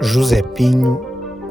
José Pinho,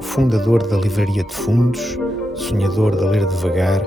fundador da Livraria de Fundos, sonhador de ler devagar,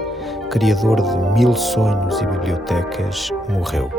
criador de mil sonhos e bibliotecas, morreu.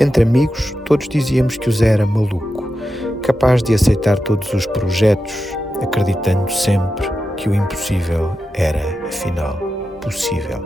Entre amigos, todos dizíamos que o Zé era maluco, capaz de aceitar todos os projetos, acreditando sempre que o impossível era, afinal, possível.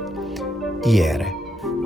E era.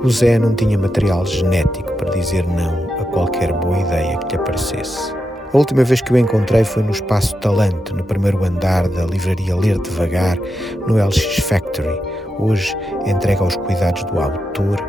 O Zé não tinha material genético para dizer não a qualquer boa ideia que lhe aparecesse. A última vez que o encontrei foi no Espaço Talante, no primeiro andar da livraria Ler Devagar, no LX Factory, hoje entregue aos cuidados do autor,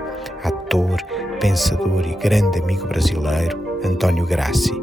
ator, pensador e grande amigo brasileiro, António Grassi.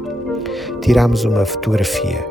Tirámos uma fotografia,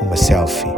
uma selfie,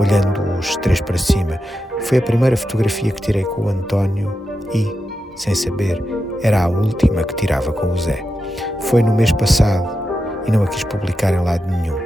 olhando os três para cima. Foi a primeira fotografia que tirei com o António e, sem saber, era a última que tirava com o Zé. Foi no mês passado e não a quis publicar em lado nenhum,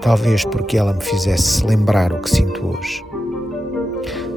talvez porque ela me fizesse lembrar o que sinto hoje.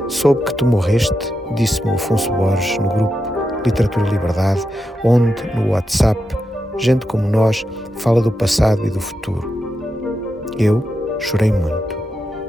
Soube que tu morreste, disse-me Afonso Borges no grupo Literatura e Liberdade, onde, no WhatsApp, gente como nós fala do passado e do futuro. Eu chorei muito,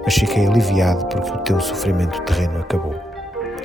mas fiquei aliviado porque o teu sofrimento terreno acabou.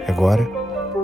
Agora,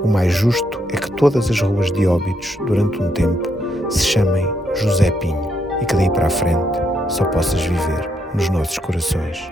o mais justo é que todas as ruas de Óbidos, durante um tempo, se chamem José Pinho e que daí para a frente só possas viver nos nossos corações.